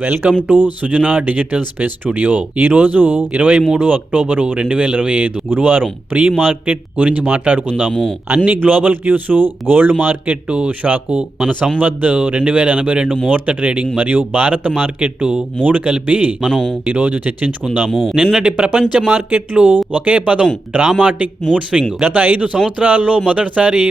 Welcome to Sujana digital space studio. ఈ రోజు ఇరవై మూడు అక్టోబరు రెండు వేల ఇరవై ఐదు గురువారం ప్రీ మార్కెట్ గురించి మాట్లాడుకుందాము. అన్ని global cues gold market shock మన సంవద్ రెండు వేల ఎనభై రెండు ముహూర్త ట్రేడింగ్ మరియు భారత మార్కెట్ మూడు కలిపి మనం ఈ రోజు చర్చించుకుందాము. నిన్నటి ప్రపంచ మార్కెట్లు ఒకే పదం డ్రామాటిక్ మూడ్ స్వింగ్. గత ఐదు సంవత్సరాల్లో మొదటిసారి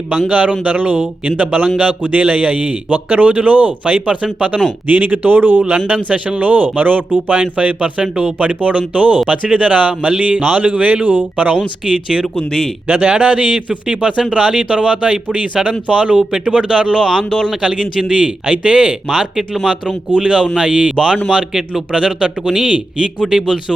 బంగారం ధరలు ఇంత బలంగా కుదేలయ్యాయి. ఒక్క రోజులో ఫైవ్ పర్సెంట్ పతనం. దీనికి తోడు లండన్ సెషన్లో మరో టూ పాయింట్ ఫైవ్ పర్సెంట్ పడిపోవడంతో పసిడి ధర మళ్ళీ నాలుగు వేలు పర్ ఔన్స్కి చేరుకుంది. గత ఏడాది ఫిఫ్టీ పర్సెంట్ ర్యాలీ తర్వాత ఇప్పుడు ఈ సడన్ ఫాల్ పెట్టుబడిదారులో ఆందోళన కలిగించింది. అయితే మార్కెట్లు మాత్రం కూల్గా ఉన్నాయి. బాండ్ మార్కెట్లు ప్రెజర్ తట్టుకుని ఈక్విటీ బుల్స్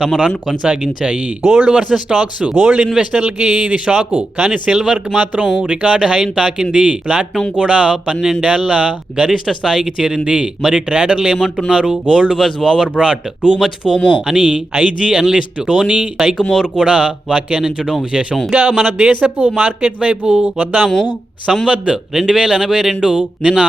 తమ రన్ కొనసాగించాయి. గోల్డ్ వర్సెస్ స్టాక్స్ గోల్డ్ ఇన్వెస్టర్లకి ఇది షాక్. కానీ సిల్వర్కి మాత్రం రికార్డ్ హైన్ తాకింది. ప్లాటినం కూడా పన్నెండేళ్ళ గరిష్ట స్థాయికి చేరింది. మరి ట్రేడర్లు ఏమంటున్నారు? Gold was overbought too much FOMO అని ఐజీ అనలిస్ట్ టోనీ సైకమోర్ కూడా వ్యాఖ్యానించడం విశేషం. ఇంకా మన దేశపు మార్కెట్ వైపు వద్దాము. సంవద్ రెండు వేల ఎనభై రెండు నిన్న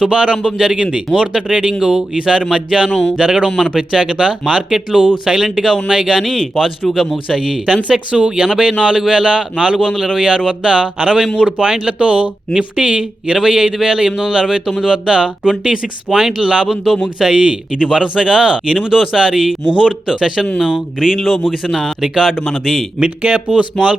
శుభారంభం జరిగింది. ముహూర్త ట్రేడింగ్ ఈసారి మధ్యాహ్నం జరగడం మన ప్రత్యేకత. మార్కెట్లు సైలెంట్గా ఉన్నాయి గానీ పాజిటివ్గా ముగిశాయి. సెన్సెక్స్ ఎనభై నాలుగు వేల నాలుగు వందల ఇరవై ఆరు వద్ద అరవై మూడు పాయింట్లతో నిఫ్టీ ఇరవై ఐదు వేల ఎనిమిది వందల అరవై తొమ్మిది వద్ద ట్వంటీ సిక్స్ పాయింట్ల లాభంతో ముగిశాయి. ఇది వరుసగా ఎనిమిదోసారి ముహూర్త్ సెషన్ గ్రీన్లో ముగిసిన రికార్డు మనది. మిడ్ క్యాప్ స్మాల్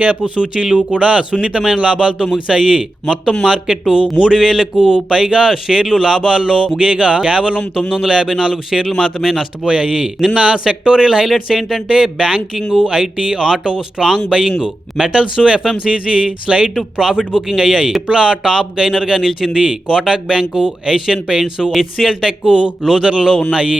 క్యాప్ సూచీలు కూడా సున్నితమైన లాభాలతో ముగిశాయి. మొత్తం మార్కెట్ మూడు వేలకు పైగా షేర్లు లాభాల్లో ముగేగా కేవలం తొమ్మిది వందల యాభై నాలుగు షేర్లు మాత్రమే నష్టపోయాయి. నిన్న సెక్టోరియల్ హైలైట్స్ ఏంటంటే banking IT auto strong buying. Metals FMCG slight profit booking అయ్యాయి. ఇప్లా టాప్ గైనర్గా నిలిచింది. Kotak bank Asian paints HCL tech లోజర్లలో ఉన్నాయి.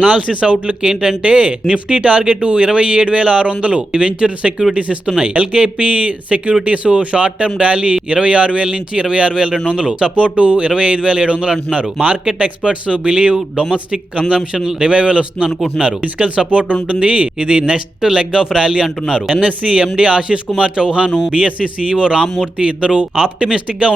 అనాలిసిస్ అవుట్లుక్ ఏంటంటే నిఫ్టీ టార్గెట్ ఇరవై ఏడు వేల ఆరు వందలు వెంచర్ సెక్యూరిటీస్ ఇస్తున్నాయి. LKP securities short term rally ఇరవై ఆరు వేల నుంచి ఇరవై ఆరు వేల రెండు వందలు. సపోర్ట్ ఇరవై ఐదు వేల ఏడు వందలు అంటున్నారు. Market experts believe domestic consumption revival వస్తుంది అనుకుంటున్నారు. ఫిజికల్ సపోర్ట్ ఉంటుంది. ఇది నెక్స్ట్ లెగ్ ఆఫ్ ర్యాలీ అంటున్నారు. NSC MD Ashish Kumar Chauhan BSC CEO Rammurthy ఇద్దరు ఆప్టిమిస్టిక్గా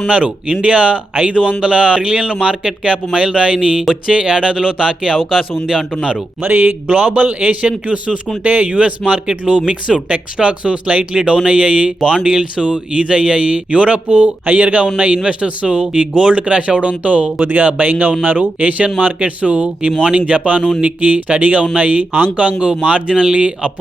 ఉన్నారు. ఇండియా ఐదు వందల ట్రిలియన్ల మార్కెట్ క్యాప్ మైల్ రాయిని వచ్చే ఏడాదిలో తాకే అవకాశం ఉంది అంటున్నారు. మరి గ్లోబల్ ఏషియన్ క్యూస్ చూసుకుంటే యుఎస్ మార్కెట్లు mix tech stocks slightly down అయ్యాయి. బాండ్ ఈల్డ్స్ ఈజ్ అయ్యాయి. యూరప్ హయ్యర్గా ఉన్న ఇన్వెస్టర్స్ ఈ గోల్డ్ క్రాష్ అవడంతో కొద్దిగా భయంగా ఉన్నారు. ఏషియన్ మార్కెట్స్ ఈ మార్నింగ్ జపాన్ నిక్కి స్టడీగా ఉన్నాయి. హాంకాంగ్ మార్జినల్లీ అప్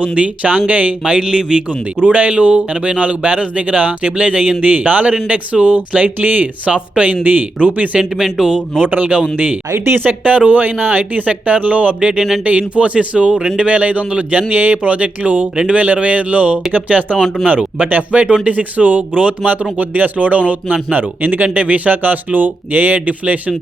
ఉంది. షాంఘై మైల్డ్లీ వీక్ ఉంది. క్రూడ్ ఆయిల్ ఎనభై నాలుగు బ్యారల్స్ దగ్గర స్టెబిలైజ్ అయ్యింది. డాలర్ ఇండెక్స్ స్లైట్లీ సాఫ్ట్ అయింది. రూపీ సెంటిమెంట్ న్యూట్రల్గా ఉంది. ఐటీ సెక్టార్ అయిన ఐటీ సెక్టార్లో అప్డేట్ ఏంటంటే ఇన్ఫోసిస్ రెండు వేల ఐదు వందలు జన్ ఏఐ ప్రాజెక్టులు రెండు వేల ఇరవై ఐదులో పికప్ చేస్తాం అంటున్నారు. But FI twenty six growth మాత్రం కొద్దిగా స్లో డౌన్ అవుతుంది అంటున్నారు. ఎందుకంటే వీసా కాస్ట్లు ఏఏ డిఫ్లేషన్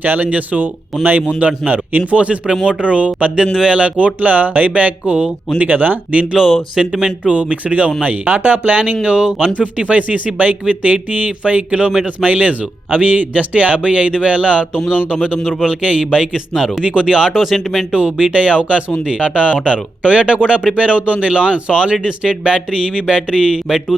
ఛాలెంజెస్ ఉన్నాయి ముందు అంటున్నారు. ఇన్ఫోసిస్ ప్రమోటర్ పద్దెనిమిది వేల కోట్ల బైబ్యాక్ ఉంది కదా. దీంట్లో సెంటిమెంట్ మిక్స్డ్గా ఉన్నాయి. Tata planning one fifty five CC bike with eighty five kilometres mileage అవి జస్ట్ యాభై ఐదు వేల తొమ్మిది వందల తొంభై తొమ్మిది రూపాయలకే ఈ బైక్ ఇస్తున్నారు. ఇది కొద్ది ఆటో సెంటిమెంట్ బీట్ అయ్యే అవకాశం ఉంది. టాటా మోటార్. టొయోటా కూడా ప్రిపేర్ అవుతుంది. Solid state battery EV battery by two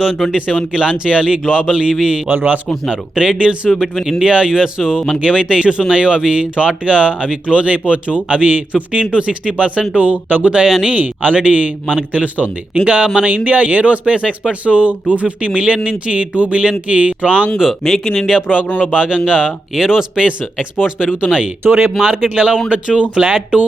thousand twenty సెవెన్కి లాంచ్ చేయాలి. గ్లోబల్ ఈవీ వాళ్ళు రాసుకుంటున్నారు. Trade deals between India US మనకి ఏవైతే ఇష్యూస్ ఉన్నాయో అవి షార్ట్గా అవి క్లోజ్ అయిపోవచ్చు. అవి ఫిఫ్టీన్ టు సిక్స్టీ పర్సెంట్ తగ్గుతాయని ఆల్రెడీ మనకు తెలుస్తోంది. ఇంకా మన India aerospace experts two fifty million నుంచి టూ బిలియన్కి స్ట్రాంగ్ మేక్ ఇన్ ఇండియా ప్రోగ్రామ్లో భాగంగా ఏరోస్పేస్ ఎక్స్పోర్ట్స్ పెరుగుతున్నాయి. సో రేపు మార్కెట్లు ఎలా ఉండొచ్చు? Flat to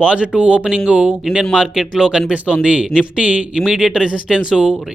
positive opening Indian మార్కెట్లో కనిపిస్తోంది. నిఫ్టీ ఇమీడియట్ రెసిస్టెన్స్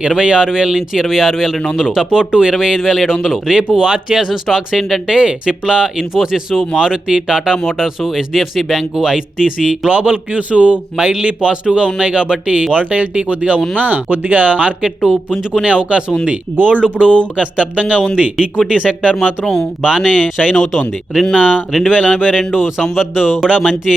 ఇరవై ఆరు వేల నుంచి ఇరవై ఆరు వేల రెండు వందలు. సపోర్ట్ ఇరవై ఐదు వేల ఏడు వందలు. రేపు వాచ్ చేయాల్సిన స్టాక్స్ ఏంటంటే Cipla Infosys Maruti Tata motors HDFC bank ITC global cues mildly పాజిటివ్గా ఉన్నాయి కాబట్టి వాలటైలిటీ కొద్దిగా ఉన్నా కొద్దిగా మార్కెట్ పుంజుకునే అవకాశం ఉంది. గోల్డ్ ఇప్పుడు ఒక స్తబ్దంగా ఉంది. ఈక్విటీ సెక్టర్ మాత్రం బానే షైన్ అవుతోంది. నిన్న రెండు వేల ఎనభై రెండు సంవత్ కూడా మంచి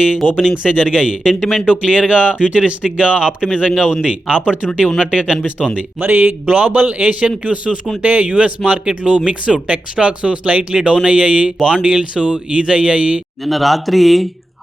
ఓపెనింగ్స్ జరిగాయి. సెంటిమెంట్ క్లియర్గా ఫ్యూచరిస్టిక్గా ఆప్టిమిజం గా ఉంది. ఆపర్చునిటీ ఉన్నట్టుగా కనిపిస్తోంది. మరి గ్లోబల్ ఏషియన్ క్యూస్ చూసుకుంటే యుఎస్ మార్కెట్లు mix tech stocks slightly down అయ్యాయి బాండ్ ఈల్స్ ఈజ్ అయ్యాయి. నిన్న రాత్రి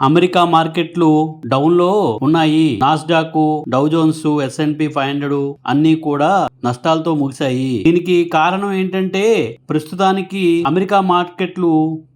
అమెరికా మార్కెట్లు డౌన్లో ఉన్నాయి. Nasdaq Dow Jones S and P five hundred అన్ని కూడా నష్టాలతో ముగిశాయి. దీనికి కారణం ఏంటంటే ప్రస్తుతానికి అమెరికా మార్కెట్లు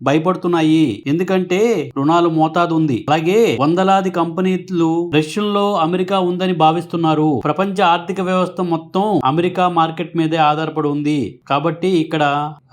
భయపడుతున్నాయి. ఎందుకంటే రుణాలు మోతాదు ఉంది అలాగే వందలాది కంపెనీలు రష్యన్లో అమెరికా ఉందని భావిస్తున్నారు. ప్రపంచ ఆర్థిక వ్యవస్థ మొత్తం అమెరికా మార్కెట్ మీదే ఆధారపడి ఉంది. కాబట్టి ఇక్కడ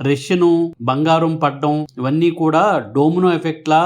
రష్యను బంగారం పడ్డం ఇవన్నీ కూడా డోమినో ఎఫెక్ట్ లా